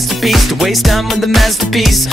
masterpiece. To waste time with the masterpiece.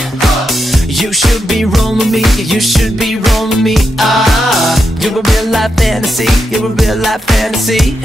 You should be rolling me You should be rolling me. Ah, You're a real life fantasy You're a real life fantasy.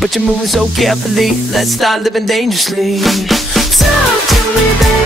But you're moving so carefully Let's start living dangerously. Talk to me, baby.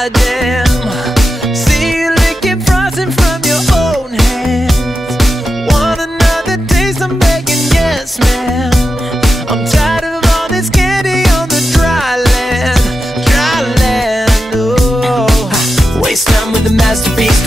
Goddamn, see you licking frosting from your own hands. Want another taste? I'm begging, yes, ma'am. I'm tired of all this candy on the dry land, dry land. Oh, waste time with the masterpiece,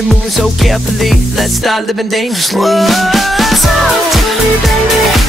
you're moving so carefully. Let's start living dangerously. Talk to me, baby.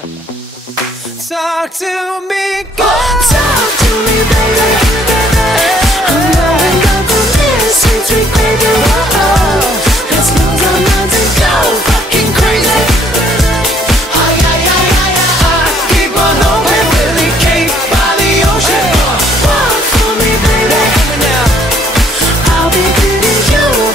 Talk to me, girl. Talk to me, baby.